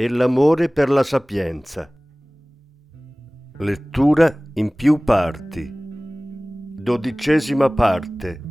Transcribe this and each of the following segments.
e l'amore per la sapienza. Lettura in più parti. Dodicesima parte.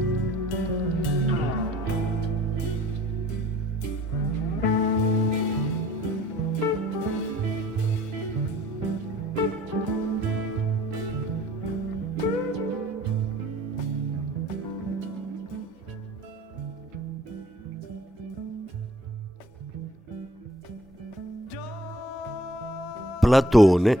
Platone,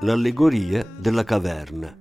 l'allegoria della caverna.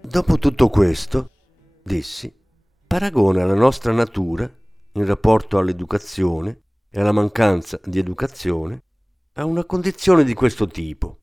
Dopo tutto questo, dissi, paragona la nostra natura in rapporto all'educazione e alla mancanza di educazione a una condizione di questo tipo.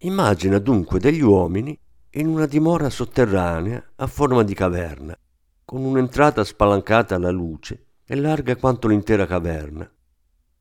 Immagina dunque degli uomini in una dimora sotterranea a forma di caverna, con un'entrata spalancata alla luce e larga quanto l'intera caverna.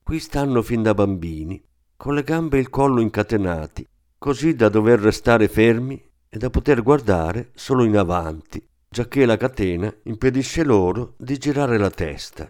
Qui stanno fin da bambini, con le gambe e il collo incatenati, così da dover restare fermi e da poter guardare solo in avanti, giacché la catena impedisce loro di girare la testa.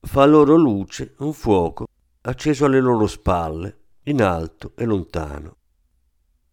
Fa loro luce un fuoco acceso alle loro spalle, in alto e lontano.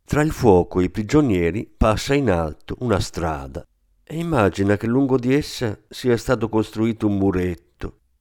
Tra il fuoco e i prigionieri passa in alto una strada e immagina che lungo di essa sia stato costruito un muretto,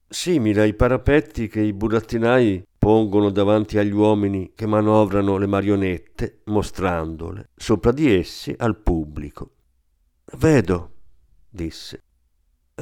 simile ai parapetti che i burattinai pongono davanti agli uomini che manovrano le marionette, mostrandole sopra di essi al pubblico. Vedo, disse.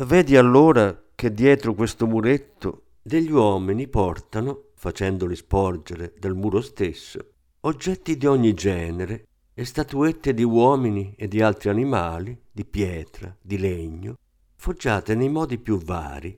Vedi allora che dietro questo muretto degli uomini portano, facendoli sporgere dal muro stesso, oggetti di ogni genere e statuette di uomini e di altri animali, di pietra, di legno, foggiate nei modi più vari.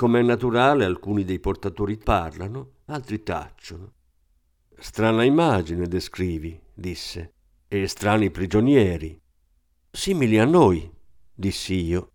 Come è naturale, alcuni dei portatori parlano, altri tacciono. Strana immagine descrivi, disse, e strani prigionieri. Simili a noi, dissi io.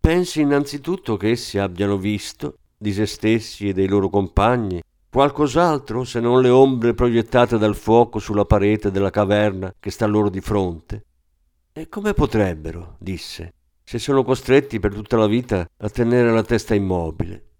Pensi innanzitutto che essi abbiano visto, di se stessi e dei loro compagni, Qualcos'altro se non le ombre proiettate dal fuoco sulla parete della caverna che sta loro di fronte? E come potrebbero, disse, se sono costretti per tutta la vita a tenere la testa immobile?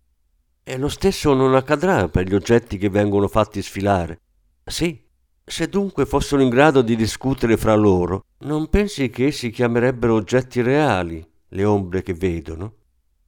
E lo stesso non accadrà per gli oggetti che vengono fatti sfilare. Sì, se dunque fossero in grado di discutere fra loro, non pensi che essi chiamerebbero oggetti reali le ombre che vedono?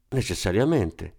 Necessariamente.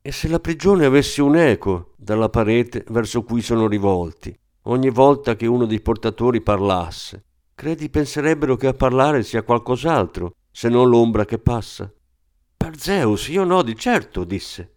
E se la prigione avesse un eco dalla parete verso cui sono rivolti, ogni volta che uno dei portatori parlasse, credi penserebbero che a parlare sia qualcos'altro, se non l'ombra che passa? Per Zeus, io no, di certo, disse.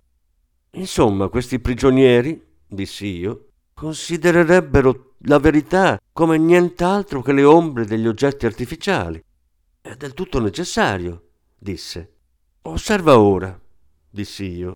Insomma, questi prigionieri, dissi io, considererebbero la verità come nient'altro che le ombre degli oggetti artificiali. È del tutto necessario, disse. Osserva ora, dissi io,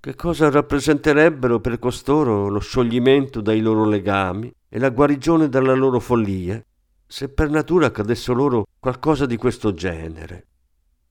che cosa rappresenterebbero per costoro lo scioglimento dai loro legami e la guarigione dalla loro follia, se per natura accadesse loro qualcosa di questo genere.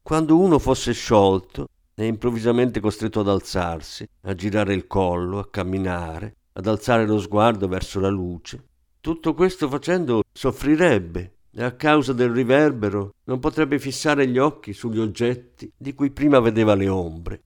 Quando uno fosse sciolto e improvvisamente costretto ad alzarsi, a girare il collo, a camminare, ad alzare lo sguardo verso la luce, tutto questo facendo soffrirebbe e a causa del riverbero non potrebbe fissare gli occhi sugli oggetti di cui prima vedeva le ombre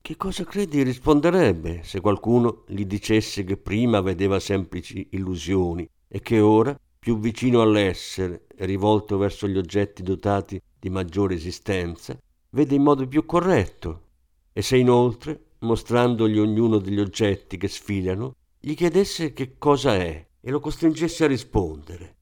che cosa credi risponderebbe se qualcuno gli dicesse che prima vedeva semplici illusioni e che ora, più vicino all'essere e rivolto verso gli oggetti dotati di maggiore esistenza, vede in modo più corretto e se inoltre, mostrandogli ognuno degli oggetti che sfilano, gli chiedesse che cosa è e lo costringesse a rispondere.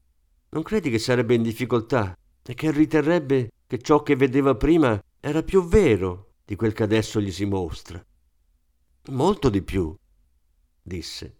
Non credi che sarebbe in difficoltà e che riterrebbe che ciò che vedeva prima era più vero di quel che adesso gli si mostra. Molto di più, disse.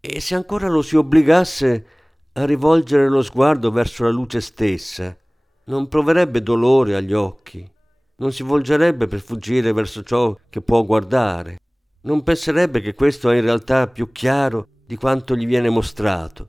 E se ancora lo si obbligasse a rivolgere lo sguardo verso la luce stessa, non proverebbe dolore agli occhi, non si volgerebbe per fuggire verso ciò che può guardare, non penserebbe che questo è in realtà più chiaro di quanto gli viene mostrato.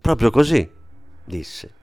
Proprio così, disse.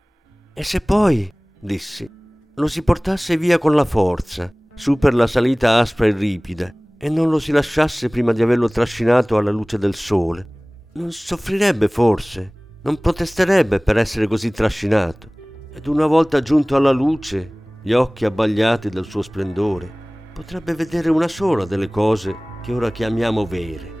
E se poi, dissi, lo si portasse via con la forza, su per la salita aspra e ripida e non lo si lasciasse prima di averlo trascinato alla luce del sole, non soffrirebbe forse, non protesterebbe per essere così trascinato. Ed una volta giunto alla luce, gli occhi abbagliati dal suo splendore, potrebbe vedere una sola delle cose che ora chiamiamo vere.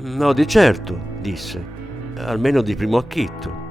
No, di certo, disse, almeno di primo acchitto.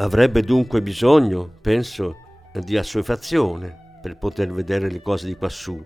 Avrebbe dunque bisogno, penso, di assuefazione per poter vedere le cose di quassù.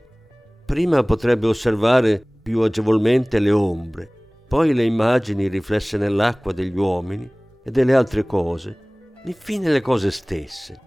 Prima potrebbe osservare più agevolmente le ombre, poi le immagini riflesse nell'acqua degli uomini e delle altre cose, infine le cose stesse.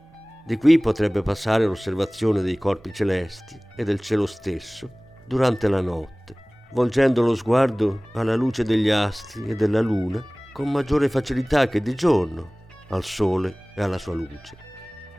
Di qui potrebbe passare l'osservazione dei corpi celesti e del cielo stesso durante la notte, volgendo lo sguardo alla luce degli astri e della luna con maggiore facilità che di giorno, al sole e alla sua luce.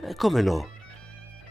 E come no?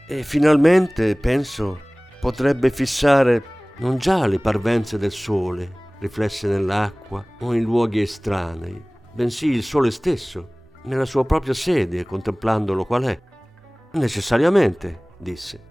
E finalmente, penso, potrebbe fissare non già le parvenze del sole, riflesse nell'acqua o in luoghi estranei, bensì il sole stesso, nella sua propria sede, contemplandolo qual è. Necessariamente, disse.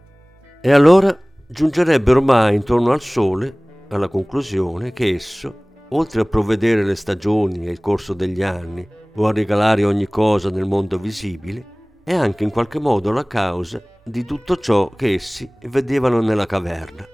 E allora giungerebbe ormai intorno al sole alla conclusione che esso, oltre a provvedere le stagioni e il corso degli anni, o a regalare ogni cosa nel mondo visibile, è anche in qualche modo la causa di tutto ciò che essi vedevano nella caverna.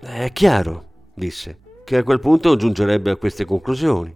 È chiaro, disse, che a quel punto giungerebbe a queste conclusioni.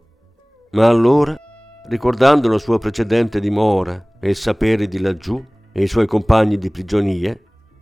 Ma allora, ricordando la sua precedente dimora e il sapere di laggiù e i suoi compagni di prigionia,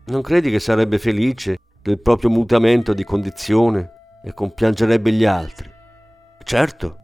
non credi che sarebbe felice del proprio mutamento di condizione e compiangerebbe gli altri? Certo.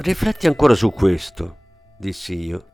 Rifletti ancora su questo, dissi io.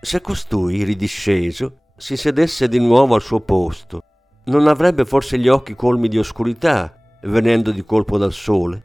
Se costui, ridisceso, si sedesse di nuovo al suo posto, non avrebbe forse gli occhi colmi di oscurità, venendo di colpo dal sole?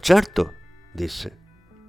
Certo, disse.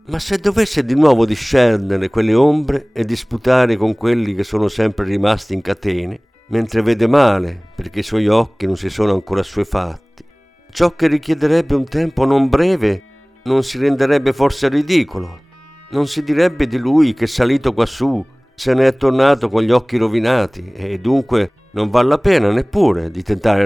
Ma se dovesse di nuovo discernere quelle ombre e disputare con quelli che sono sempre rimasti in catene, mentre vede male perché i suoi occhi non si sono ancora assuefatti, ciò che richiederebbe un tempo non breve non si renderebbe forse ridicolo. Non si direbbe di lui che salito quassù se ne è tornato con gli occhi rovinati e dunque non vale la pena neppure di tentare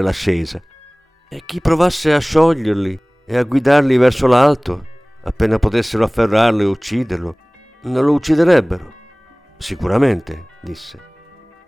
l'ascesa. E chi provasse a scioglierli e a guidarli verso l'alto, appena potessero afferrarlo e ucciderlo, non lo ucciderebbero. Sicuramente, disse.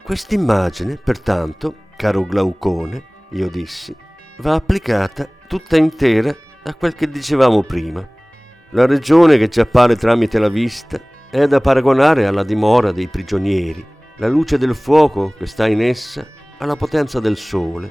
Quest'immagine, pertanto, caro Glaucone, io dissi, va applicata tutta intera a quel che dicevamo prima. La regione che ci appare tramite la vista è da paragonare alla dimora dei prigionieri, la luce del fuoco che sta in essa alla potenza del sole,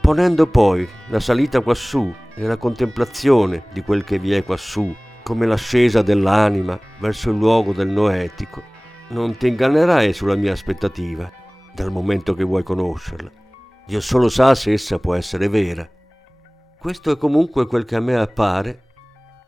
ponendo poi la salita quassù e la contemplazione di quel che vi è quassù come l'ascesa dell'anima verso il luogo del noetico, non ti ingannerai sulla mia aspettativa, dal momento che vuoi conoscerla. Dio solo sa se essa può essere vera. Questo è comunque quel che a me appare.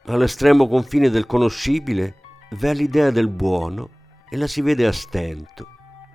All'estremo confine del conoscibile v'è l'idea del buono e la si vede a stento,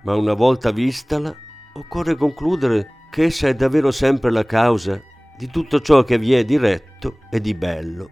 ma una volta vistala occorre concludere che essa è davvero sempre la causa di tutto ciò che vi è di retto e di bello,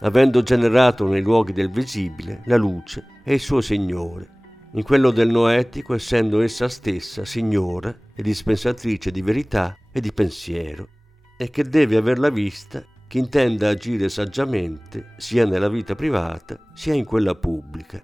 avendo generato nei luoghi del visibile la luce e il suo Signore, in quello del noetico essendo essa stessa Signora e dispensatrice di verità e di pensiero e che deve averla vista chi intenda agire saggiamente sia nella vita privata sia in quella pubblica.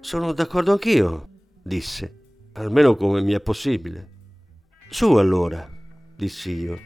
Sono d'accordo anch'io, disse, almeno come mi è possibile. Su allora, dissi io,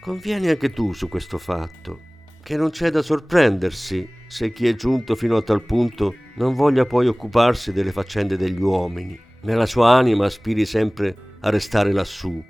convieni anche tu su questo fatto, che non c'è da sorprendersi se chi è giunto fino a tal punto non voglia poi occuparsi delle faccende degli uomini, nella sua anima aspiri sempre a restare lassù.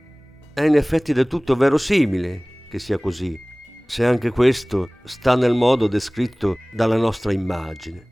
È in effetti del tutto verosimile che sia così, se anche questo sta nel modo descritto dalla nostra immagine.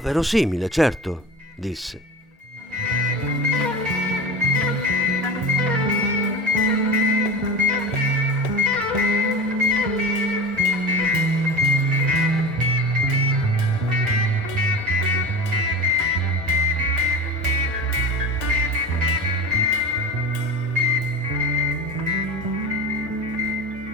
Verosimile, certo, disse.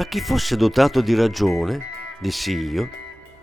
Ma chi fosse dotato di ragione, dissi io,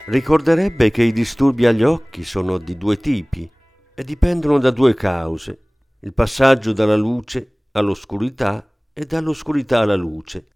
ricorderebbe che i disturbi agli occhi sono di due tipi e dipendono da due cause, il passaggio dalla luce all'oscurità e dall'oscurità alla luce,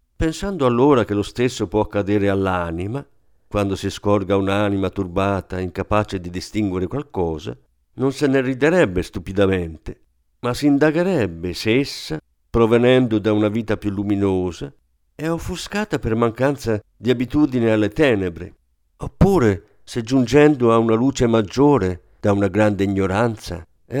pensando allora che lo stesso può accadere all'anima, quando si scorga un'anima turbata, incapace di distinguere qualcosa, non se ne riderebbe stupidamente, ma si indagherebbe se essa, provenendo da una vita più luminosa, è offuscata per mancanza di abitudine alle tenebre, oppure se giungendo a una luce maggiore da una grande ignoranza è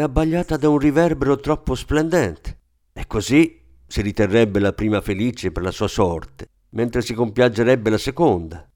abbagliata da un riverbero troppo splendente. E così si riterrebbe la prima felice per la sua sorte, mentre si compiaggerebbe la seconda.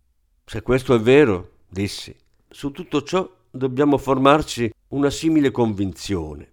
Se questo è vero, dissi, su tutto ciò dobbiamo formarci una simile convinzione.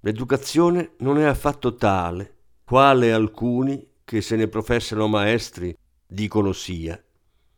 L'educazione non è affatto tale, quale alcuni che se ne professano maestri dicono sia.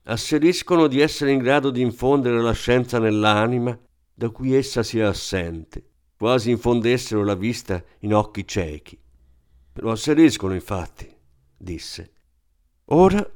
Asseriscono di essere in grado di infondere la scienza nell'anima da cui essa sia assente, quasi infondessero la vista in occhi ciechi. Lo asseriscono, infatti, disse. Ora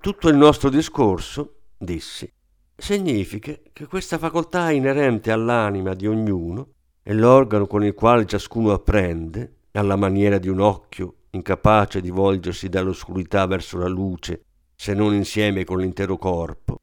tutto il nostro discorso, dissi, significa che questa facoltà inerente all'anima di ognuno è l'organo con il quale ciascuno apprende, alla maniera di un occhio incapace di volgersi dall'oscurità verso la luce, se non insieme con l'intero corpo,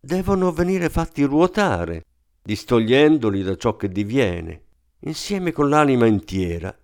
devono venire fatti ruotare, distogliendoli da ciò che diviene, insieme con l'anima intiera,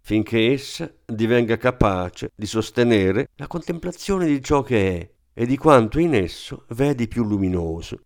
finché essa divenga capace di sostenere la contemplazione di ciò che è e di quanto in esso vedi più luminoso.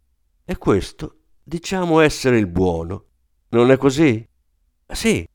E questo diciamo essere il buono. Non è così? Sì.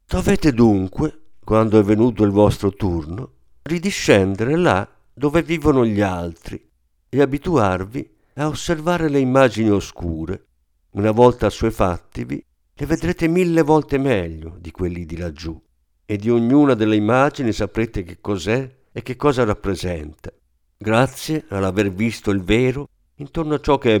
Dovete dunque quando è venuto il vostro turno, ridiscendere là dove vivono gli altri e abituarvi a osservare le immagini oscure. Una volta assuefattivi, le vedrete mille volte meglio di quelli di laggiù e di ognuna delle immagini saprete che cos'è e che cosa rappresenta, grazie all'aver visto il vero intorno a ciò che è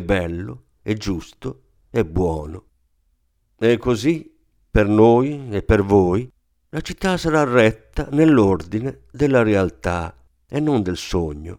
bello, è giusto e buono. E così, per noi e per voi, la città sarà retta nell'ordine della realtà e non del sogno,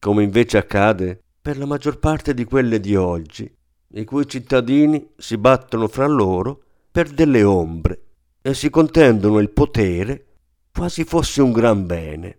come invece accade per la maggior parte di quelle di oggi, i cui cittadini si battono fra loro per delle ombre e si contendono il potere quasi fosse un gran bene.